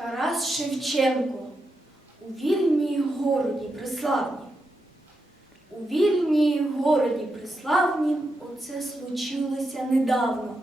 Тарас Шевченко у вільній городі приславні. У вільній городі приславні оце случилося недавно.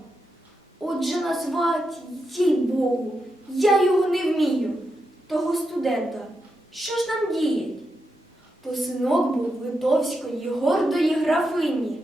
Отже, назвать, їй Богу, я його не вмію, того студента. Що ж нам діять? То синок був литовської гордої графині.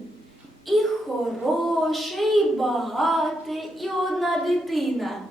І хороше, і багате, і одна дитина.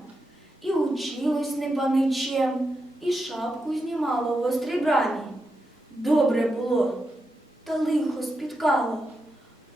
І училось не паничем, і шапку знімало в острій брамі. Добре було, та лихо спіткало.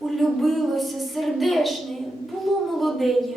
Улюбилося сердешне, було молодеє.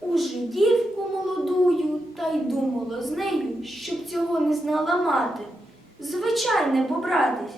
Уже дівку молодую, та й думало з нею, щоб цього не знала мати. Звичайне побратись,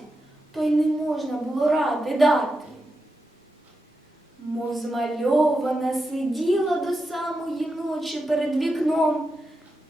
то й не можна було ради дати. Мов змальована сиділа до самої ночі перед вікном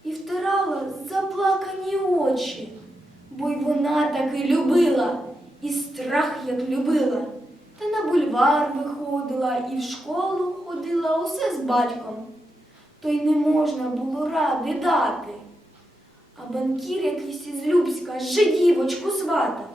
і втирала заплакані очі, бо й вона таки любила, і страх як любила, та на бульвар виходила і в школу ходила усе з батьком. То й не можна було ради дати. А банкір якийсь із Любська жидівочку сватав.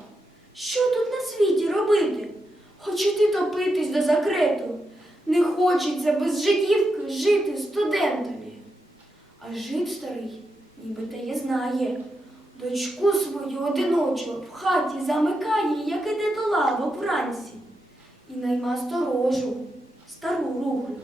Що тут на світі робити? Хоч іти топитись до закрету. Не хочеться без жидівки жити студентові. А жид старий, ніби те й знає, дочку свою одиночу в хаті замикає, як іде до лавок вранці, і найма сторожу, стару рухлю.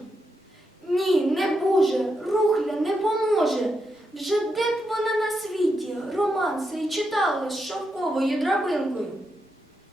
Ні, не Боже, рухля не поможе. Вже де б вона на світі романси й читала з шовковою драбинкою.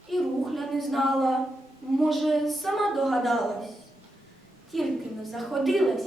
І рухля не знала, може, сама догадалась. Заходилась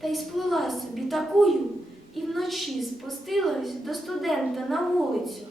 та й сплила собі такую, і вночі спустилась до студента на вулицю.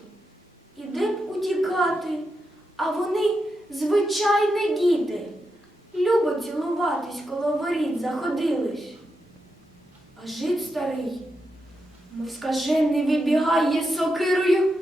І де б утікати, а вони звичайні діти. Любо цілуватись коло воріт заходились. А жид старий, мов скажений, вибігає з сокирою.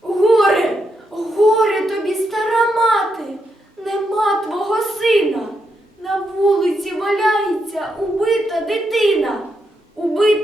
Горе, горе тобі, стара мати,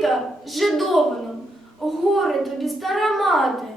убита жидовано. Горе тобі, стара мати.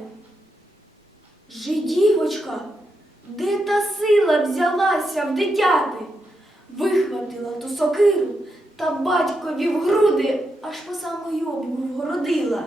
Жидівочка, де та сила взялася в дитяти? Вихватила ту сокиру та батькові в груди аж по самий обув вгородила.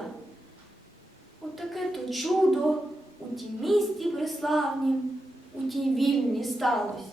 Отаке то чудо у тім місті приславнім, у тій вільні сталось.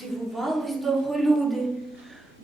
Дивувались довго люди,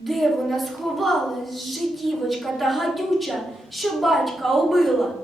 де вона сховалась, життівочка та гадюча, що батька убила.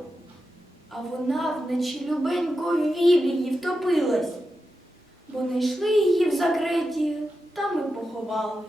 А вона вночі любенько в вілії втопилась, бо знайшли її в закреті, там і поховали.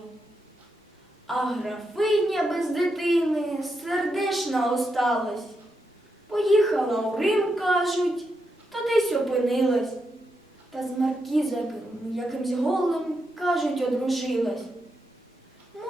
А графиня без дитини сердешна осталась. Поїхала у Рим, кажуть, та десь опинилась. Та з маркізом якимсь голим, кажуть, одружилась.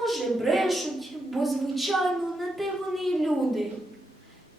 Може, брешуть, бо, звичайно, на те вони й люди.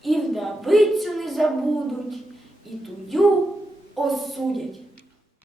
І вдавицю не забудуть, і тую осудять.